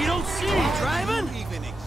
You don't see me driving?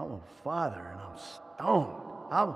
I'm a father and I'm stoned. I'm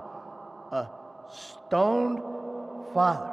a stoned father.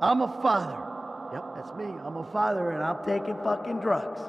I'm a father. Yep, that's me. I'm a father and I'm taking fucking drugs.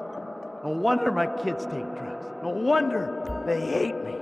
No wonder my kids take drugs. No wonder they hate me.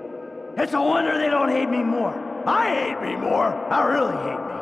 It's a wonder they don't hate me more. I hate me more. I really hate me.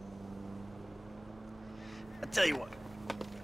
I tell you what.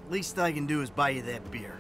Least I can do is buy you that beer.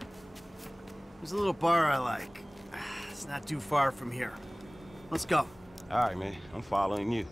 There's a little bar I like. It's not too far from here. Let's go. All right, man. I'm following you.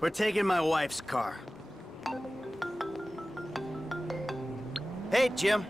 We're taking my wife's car. Hey, Jim.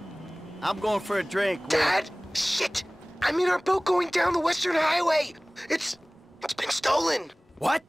I'm going for a drink. with- Dad! Shit! I'm in our boat going down the Western Highway! It's... it's been stolen! What?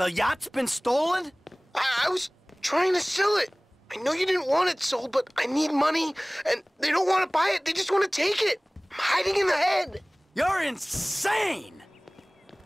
The yacht's been stolen? I, I was trying to sell it! I know you didn't want it sold, but I need money, and they don't want to buy it, they just want to take it! I'm hiding in the head! You're insane!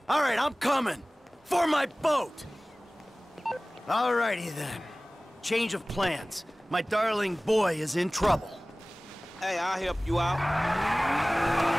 All right, I'm coming. For my boat! Alrighty then. Change of plans. My darling boy is in trouble. Hey, I'll help you out.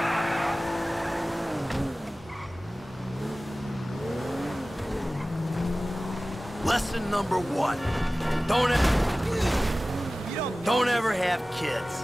Lesson number one. Don't ever... Don't ever have kids.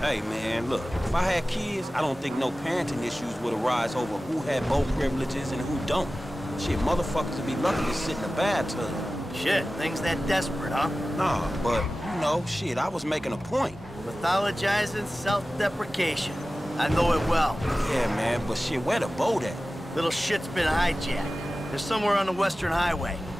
Hey, man, look. If I had kids, I don't think no parenting issues would arise over who had both privileges and who don't. Shit, motherfuckers would be lucky to sit in a bathtub. Shit, things that desperate, huh? Nah, but, you know, shit, I was making a point. Mythologizing self-deprecation. I know it well. Yeah, man, but shit, where the boat at? Little shit's been hijacked. They're somewhere on the Western Highway.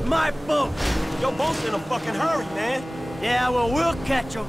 It's my boat. Your boat's in a fucking hurry, man. Yeah, well, we'll catch him.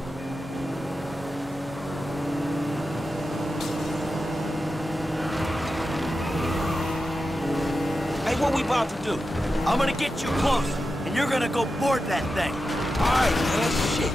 Hey, what we about to do? I'm gonna get you close, and you're gonna go board that thing. Alright, man, shit.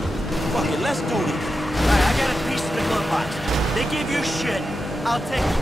Fuck it, let's do this. All right, I got a piece of the glove box. They give you shit, I'll take it.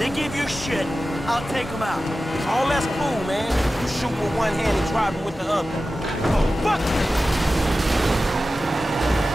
They give you shit, I'll take them out. All that's cool, man. You shoot with one hand and driving with the other. Oh, fuck!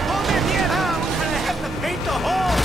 Hold it here, huh? We're gonna have to paint the hole.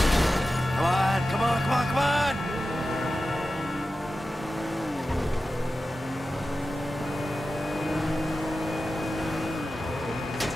Come on, come on, come on, come on.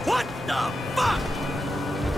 What the fuck?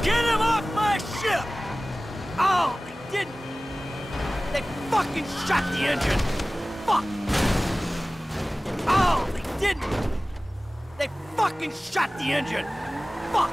Get him off my ship! Oh, they didn't. They fucking shot the engine. Fuck. Oh, they didn't. They fucking shot the engine. Fuck.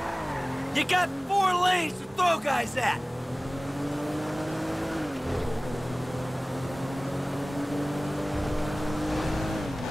You got four lanes to throw guys at.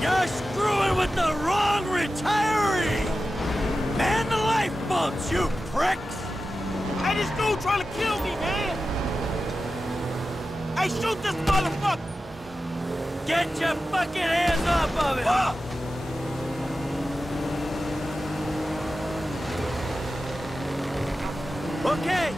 You're screwing with the wrong retiree! Man the lifeboats, you pricks! Hey, this dude trying to kill me, man! Hey, shoot this motherfucker! Get your fucking hands off of it! Okay,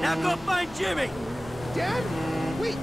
now go find Jimmy! Dad? Wait,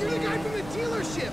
you're the guy from the dealership.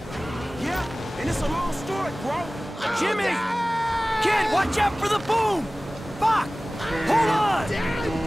Yeah, and it's a long story, bro. Oh, Jimmy! Kid, watch out for the boom! Fuck! Ah, Hold on! Dad!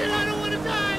Shit, I don't want to die!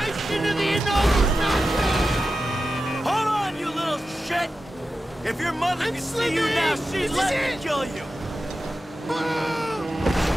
I shouldn't have eaten all those nachos! Hold on, you little shit! If your mother I'm could see you now, she'd let me kill you! Oh,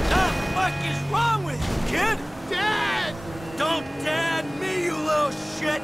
The fuck is wrong with you, kid? Dad! Don't dad me, you little shit!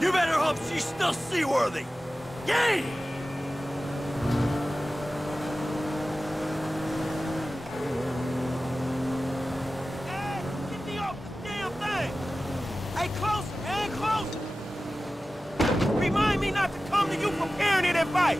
You better hope she's still seaworthy! Yay! Hey, get me off this damn thing! Hey, closer, man, closer! Remind me not to come to you preparing an invite!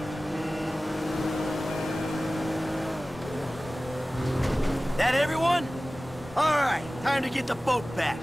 That everyone? Alright, time to get the boat back.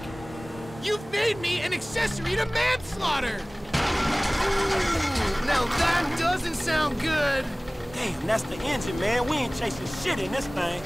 You've made me an accessory to manslaughter! Ooh, now that doesn't sound good! Damn, that's the engine, man. We ain't chasing shit in this thing.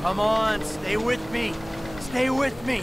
Come on, stay with me. Stay with me.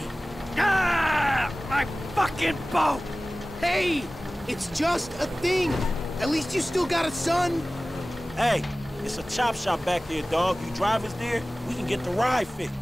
Ah! My fucking boat! Hey! It's just a thing! At least you still got a son! Hey, it's a chop shop back there, dog. You drivers there, we can get the ride fixed.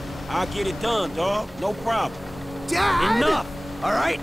I'll get it done, dog. No problem. Dad! Enough, all right?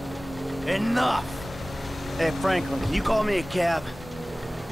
Enough. Hey, Franklin, can you call me a cab?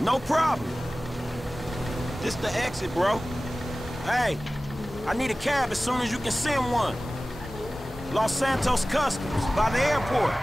No problem. This the exit, bro. Hey, I need a cab as soon as you can send one. Los Santos Customs, by the airport.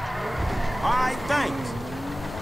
All right, thanks.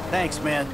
Thanks, man.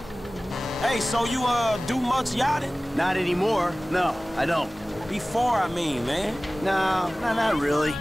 Hey, so you, uh, do much yachting? Not anymore. No, I don't. Before, I mean, man. No, no, not really.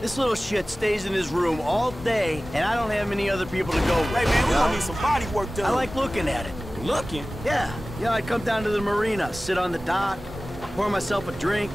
This little shit stays in his room all day, and I don't have any other people to go with. Hey, man, we gonna need some body work done. I like looking at it. looking. Yeah, Yeah, I'd come down to the marina, sit on the dock, pour myself a drink,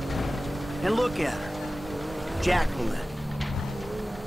and look at her. Jacqueline.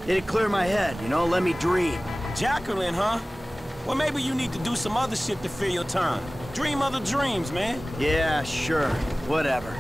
It'd clear my head, you know, let me dream. Jacqueline, huh? Well, maybe you need to do some other shit to fill your time. Dream other dreams, man. Yeah, sure. Whatever.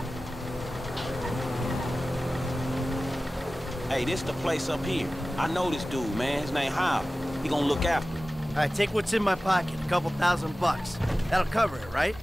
Hey, this the place up here. I know this dude, man. His name Howard. He gonna look after you. All right, take what's in my pocket. A couple thousand bucks. That'll cover it, right?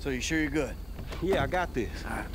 So you sure you're good? Yeah, I got this. All right.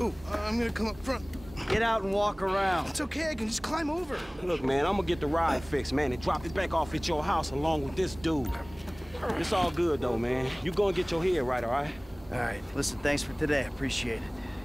Ooh, uh, I'm gonna come up front. Get out and walk around. It's okay, I can just climb over. Look, man, I'm gonna get the ride fixed, man, and drop it back off at your house along with this dude. It's all good, though, man. You go and get your head right, all right? All right, listen, thanks for today. I Appreciate it.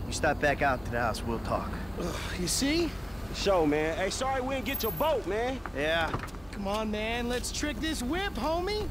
You stop back out to the house, we'll talk. Ugh, you see? Show, man. Hey, sorry we didn't get your boat, man. Yeah, Come on, man, let's trick this whip, homie.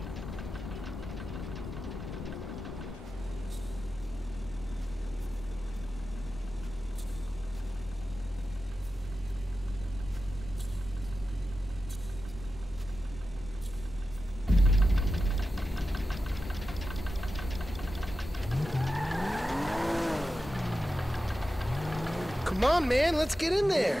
Come on, man, let's get in there.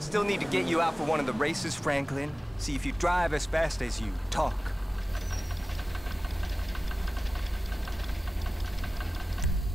Still need to get you out for one of the races, Franklin. See if you drive as fast as you talk.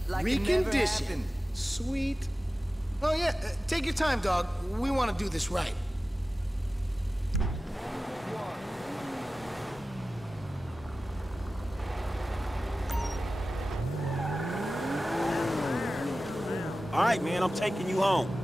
Like Recondition. Sweet. Oh, yeah, uh, take your time, dog. We want to do this right. All right, man, I'm taking you home.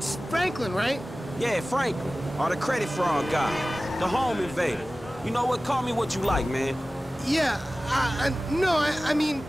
It's Franklin, right? Yeah, Franklin, or the credit fraud guy, the home invader. You know what? Call me what you like, man. Yeah, I, I, no, I, I mean,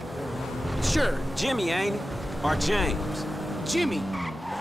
sure, Jimmy, ain't it? Or James? Jimmy.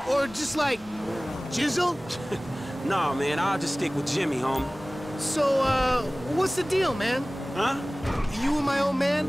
Or just like, Jizzle? Nah, man, I'll just stick with Jimmy, homie. So, uh, what's the deal, man? Huh? You and my old man?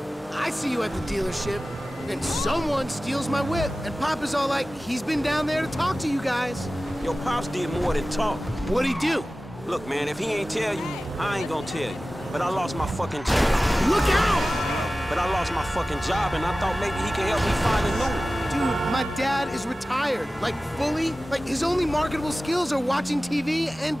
I see you at the dealership, and someone steals my whip, and Papa's all like, he's been down there to talk to you guys. Your pops did more than talk. What'd he do? Look, man, if he ain't tell you, I ain't gonna tell you. But I lost my fucking job. Look out! But I lost my fucking job, and I thought maybe he could help me find a new one. Dude, my dad is retired, like fully. Like his only marketable skills are watching TV and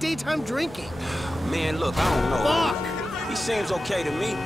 daytime drinking. Man, look, I don't know. Fuck! He seems okay to me.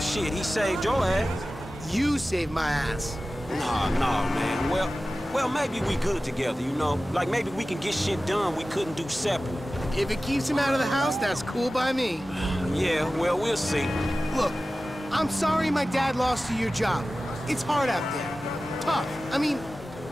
Shit, he saved your ass. You saved my ass. Nah, nah, man. Well, well, maybe we good together, you know? Like, maybe we can get shit done we couldn't do separate. If it keeps him out of the house, that's cool by me. Yeah, well, we'll see. Look, I'm sorry my dad lost you your job. It's hard out there. Tough. I mean,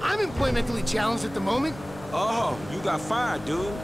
I'm employmentally challenged at the moment. Oh, you got fired, dude.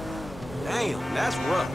Damn, that's rough.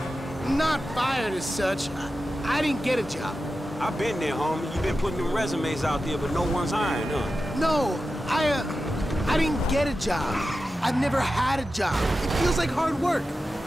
Not fired as such. I, I didn't get a job. I've been there, homie. You've been putting them resumes out there, but no one's hiring, huh? No, I, uh, I didn't get a job. I've never had a job. It feels like hard work.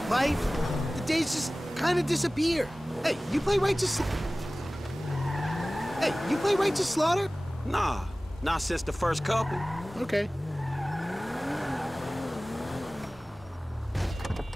Life, the days just kind of disappear. Hey, you play Righteous Hey, you play Righteous Slaughter? Nah, not since the first couple. Okay.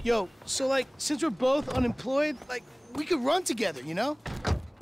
Yo, so like, since we're both unemployed, like, we could run together, you know?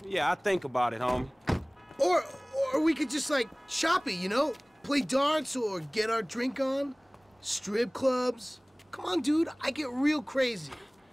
Yeah, I think about it, homie. Or, or we could just like shop it, you know? Play darts or get our drink on. Strip clubs. Come on, dude, I get real crazy.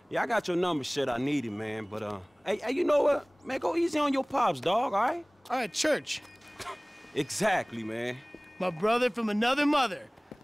Yeah, I got your number, shit. I need it, man. But uh, hey, hey, you know what? Man, go easy on your pops, dog. All right? All right, church. Exactly, man. My brother from another mother.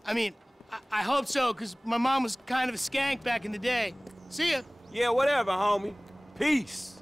I mean, I, I hope so, because my mom was kind of a skank back in the day. See ya. Yeah, whatever, homie. Peace.